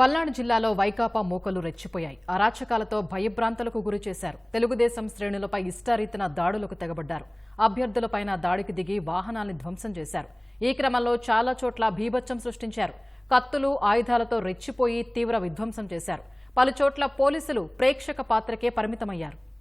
పల్నాడు జిల్లాలో వైకాపా మూకలు రెచ్చిపోయాయి. అరాచకాలతో భయభ్రాంతులకు గురి చేశారు. తెలుగుదేశం శ్రేణులపై ఇష్టారీతిన దాడులకు తెగబడ్డారు. అభ్యర్థులపైన దాడికి దిగి వాహనాల్ని ధ్వంసం చేశారు. ఈ క్రమంలో చాలా చోట్ల భీభత్సం సృష్టించారు. కత్తులు ఆయుధాలతో రెచ్చిపోయి తీవ్ర విధ్వంసం చేశారు. పలుచోట్ల పోలీసులు ప్రేక్షక పాత్రకే పరిమితమయ్యారు.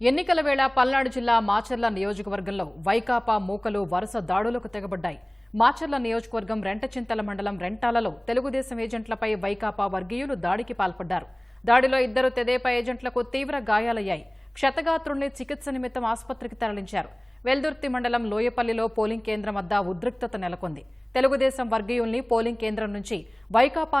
ఎన్నికల వేళ పల్నాడు జిల్లా మాచర్ల నియోజకవర్గంలో వైకాపా మూకలు వరుస దాడులకు తెగబడ్డాయి. మాచర్ల నియోజకవర్గం రెంటచింతల మండలం రెంటాలలో తెలుగుదేశం ఏజెంట్లపై వైకాపా వర్గీయులు దాడికి పాల్పడ్డారు. దాడిలో ఇద్దరు తెదేపా ఏజెంట్లకు తీవ్ర గాయాలయ్యాయి. క్షతగాత్రుణ్ణి చికిత్స నిమిత్తం ఆసుపత్రికి తరలించారు. వెల్దుర్తి మండలం లోయపల్లిలో పోలింగ్ కేంద్రం వద్ద ఉద్రిక్తత నెలకొంది. తెలుగుదేశం వర్గీయుల్ని పోలింగ్ కేంద్రం నుంచి వైకాపా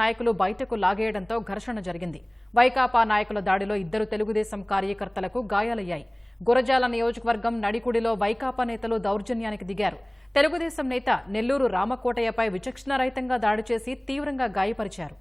నాయకులు బయటకు లాగేయడంతో ఘర్షణ జరిగింది. వైకాపా నాయకుల దాడిలో ఇద్దరు తెలుగుదేశం కార్యకర్తలకు గాయాలయ్యాయి. గురజాల నియోజకవర్గం నడికుడిలో వైకాపా నేతలు దౌర్జన్యానికి దిగారు. తెలుగుదేశం నేత నెల్లూరు రామకోటయ్యపై విచక్షణారహితంగా దాడి చేసి తీవ్రంగా గాయపరిచారు.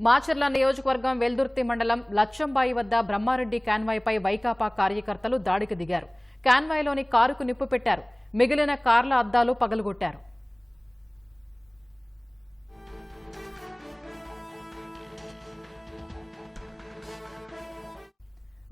మాచర్ల నియోజకవర్గం వెల్దుర్తి మండలం లచ్చంబాయి వద్ద బ్రహ్మారెడ్డి కాన్వాయ్పై వైకాపా కార్యకర్తలు దాడికి దిగారు. కాన్వాయ్లోని కారుకు నిప్పు పెట్టారు. మిగిలిన కార్ల అద్దాలు పగలగొట్టారు.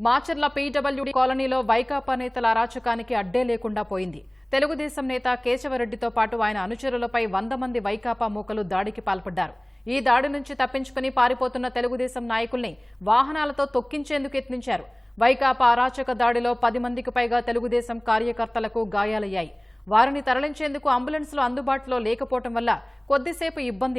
మాచర్ల పీడబ్ల్యూడి కాలనీలో వైకాపా నేతల అరాచకానికి అడ్డే లేకుండా పోయింది. తెలుగుదేశం నేత కేశవరెడ్డితో పాటు ఆయన అనుచరులపై వంద మంది వైకాపా మూకలు దాడికి పాల్పడ్డారు. ఈ దాడి నుంచి తప్పించుకుని పారిపోతున్న తెలుగుదేశం నాయకుల్ని వాహనాలతో తొక్కించేందుకు యత్నించారు. వైకాపా అరాచక దాడిలో పది మందికి పైగా తెలుగుదేశం కార్యకర్తలకు గాయాలయ్యాయి. వారిని తరలించేందుకు అంబులెన్స్లు అందుబాటులో లేకపోవటం వల్ల కొద్దిసేపు ఇబ్బంది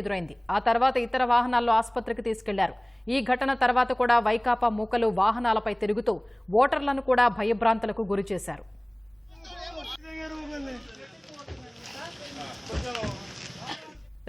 ఎదురైంది. ఆ తర్వాత ఇతర వాహనాల్లో ఆసుపత్రికి తీసుకెళ్ళారు. ఈ ఘటన తర్వాత కూడా వైకాపా మూకలు వాహనాలపై తిరుగుతూ ఓటర్లను కూడా భయభ్రాంతులకు గురిచేశారు.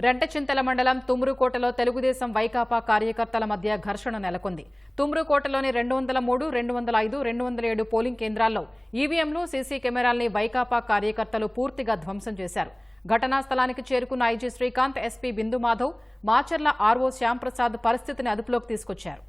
రెంటచింతల మండలం తుమ్రుకోటలో తెలుగుదేశం వైకాపా కార్యకర్తల మధ్య ఘర్షణ నెలకొంది. తుమ్రుకోటలోని రెండు వందల మూడు రెండు వందల ఐదు రెండు వందల ఏడు పోలింగ్ కేంద్రాల్లో ఈవీఎంలు సీసీ కెమెరాల్ని వైకాపా కార్యకర్తలు పూర్తిగా ధ్వంసం చేశారు. ఘటనా స్థలానికి చేరుకున్న IG Srikanth SP Bindu Madhav Macherla RO Shyamprasad పరిస్థితిని అదుపులోకి తీసుకొచ్చారు.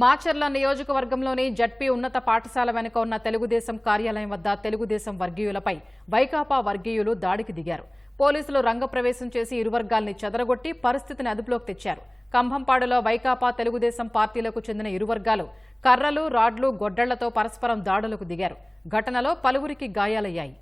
మాచర్ల నియోజకవర్గంలోని జడ్పీ ఉన్నత పాఠశాల వెనుక ఉన్న తెలుగుదేశం కార్యాలయం వద్ద తెలుగుదేశం వర్గీయులపై వైకాపా వర్గీయులు దాడికి దిగారు. పోలీసులు రంగప్రవేశం చేసి ఇరు వర్గాల్ని చెదరగొట్టి పరిస్థితిని అదుపులోకి తెచ్చారు. కంభంపాడులో వైకాపా తెలుగుదేశం పార్టీలకు చెందిన ఇరు వర్గాలు కర్రలు రాడ్లు గొడ్డళ్ళతో పరస్పరం దాడులకు దిగారు. ఘటనలో పలువురికి గాయాలయ్యాయి.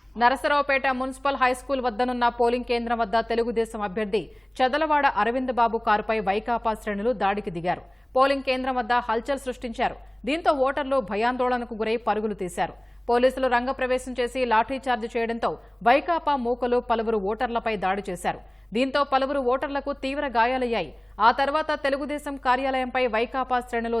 నరసరావుపేట మున్సిపల్ హైస్కూల్ వద్దనున్న పోలింగ్ కేంద్రం వద్ద తెలుగుదేశం అభ్యర్థి చదలవాడ అరవింద్ బాబు కారుపై వైకాపా శ్రేణులు దాడికి దిగారు. పోలింగ్ కేంద్రం వద్ద హల్చల్ సృష్టించారు. దీంతో ఓటర్లు భయాందోళనకు గురై పరుగులు తీశారు. పోలీసులు రంగప్రవేశం చేసి లాఠీచార్జ్ చేయడంతో వైకాపా మూకలు పలువురు ఓటర్లపై దాడి చేశారు. దీంతో పలువురు ఓటర్లకు తీవ్ర గాయాలయ్యాయి. ఆ తర్వాత తెలుగుదేశం కార్యాలయంపై వైకాపా శ్రేణులు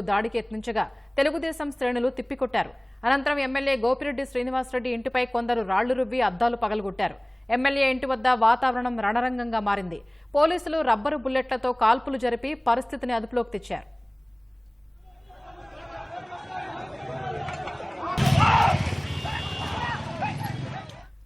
దాడికి యత్నించగా తెలుగుదేశం శ్రేణులు తిప్పికొట్టారు. అనంతరం ఎమ్మెల్యే గోపిరెడ్డి శ్రీనివాసరెడ్డి ఇంటిపై కొందరు రాళ్ళు రువ్వి అద్దాలు పగలగొట్టారు. ఎమ్మెల్యే ఇంటి వద్ద వాతావరణం రణరంగంగా మారింది. పోలీసులు రబ్బరు బుల్లెట్లతో కాల్పులు జరిపి పరిస్థితిని అదుపులోకి తెచ్చారు.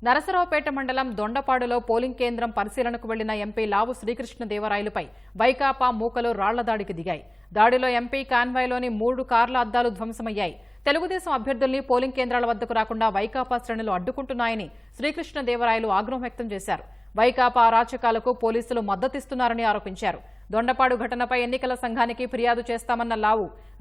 నరసరావుపేట మండలం దొండపాడులో పోలింగ్ కేంద్రం పరిశీలనకు వెళ్ళిన ఎంపీ లావు శ్రీకృష్ణదేవరాయలపై వైకాపా మూకలు రాళ్ళ దాడికి దిగాయి. దాడిలో ఎంపీ కాన్వాయ్లోని మూడు కార్ల అద్దాలు ధ్వంసమయ్యాయి. తెలుగుదేశం అభ్యర్థుల్ని పోలింగ్ కేంద్రాల వద్దకు రాకుండా వైకాపా శ్రేణులు అడ్డుకుంటున్నాయని శ్రీకృష్ణదేవరాయలు ఆగ్రహం వ్యక్తం చేశారు. వైకాపా అరాచకాలకు పోలీసులు మద్దతిస్తున్నారని ఆరోపించారు. దొండపాడు ఘటనపై ఎన్నికల సంఘానికి ఫిర్యాదు చేస్తామన్న లావు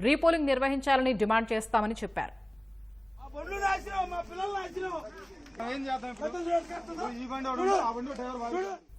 రీపోలింగ్ నిర్వహించాలని డిమాండ్ చేస్తామని చెప్పారు.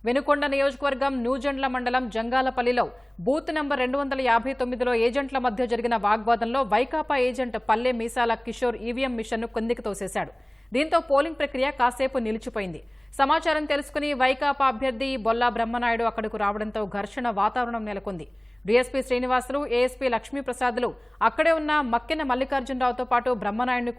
వెనుకొండ నియోజకవర్గం న్యూజెండ్ల మండలం జంగాలపల్లిలో బూత్ నంబర్ రెండు వందల యాభై తొమ్మిదిలో ఏజెంట్ల మధ్య జరిగిన వాగ్వాదంలో వైకాపా ఏజెంట్ పల్లె మీసాల కిషోర్ ఈవీఎం మిషన్ను కిందికి తోసేశాడు. దీంతో పోలింగ్ ప్రక్రియ కాసేపు నిలిచిపోయింది. సమాచారం తెలుసుకుని వైకాపా అభ్యర్థి బొల్లా బ్రహ్మనాయుడు అక్కడకు రావడంతో ఘర్షణ వాతావరణం నెలకొంది. డీఎస్పీ శ్రీనివాసులు ఏఎస్పీ లక్ష్మీప్రసాద్లు అక్కడే ఉన్న మక్కెన మల్లికార్జునరావుతో పాటు బ్రహ్మనాయుడిని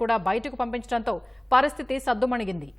కూడా బయటకు పంపించడంతో పరిస్థితి సద్దుమణిగింది.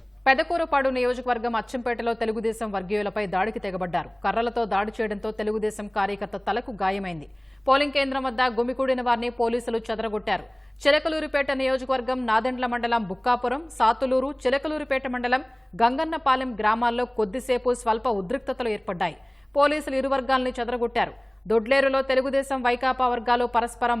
పెదకూరపాడు నియోజకవర్గం అచ్చంపేటలో తెలుగుదేశం వర్గీయులపై దాడికి తెగబడ్డారు. కర్రలతో దాడి చేయడంతో తెలుగుదేశం కార్యకర్త తలకు గాయమైంది. పోలింగ్ కేంద్రం వద్ద గుమికూడిన వారిని పోలీసులు చెదరగొట్టారు. చిలకలూరిపేట నియోజకవర్గం నాదెండ్ల మండలం బుక్కాపురం సాతులూరు చిలకలూరిపేట మండలం గంగన్నపాలెం గ్రామాల్లో కొద్దిసేపు స్వల్ప ఉద్రిక్తతలు ఏర్పడ్డాయి. పోలీసులు ఇరు వర్గాల్ని చెదరగొట్టారు. దొడ్లేరులో తెలుగుదేశం వైకాపా వర్గాలు పరస్పరం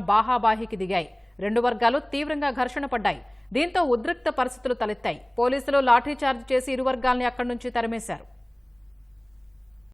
బాహాబాహికి దిగాయి. రెండు వర్గాలు తీవ్రంగా ఘర్షణ పడ్డాయి. దీంతో ఉద్రిక్త పరిస్థితులు తలెత్తాయి. పోలీసులు లాఠీచార్జ్ చేసి ఇరు వర్గాల్ని అక్కడి నుంచి తరిమేశారు.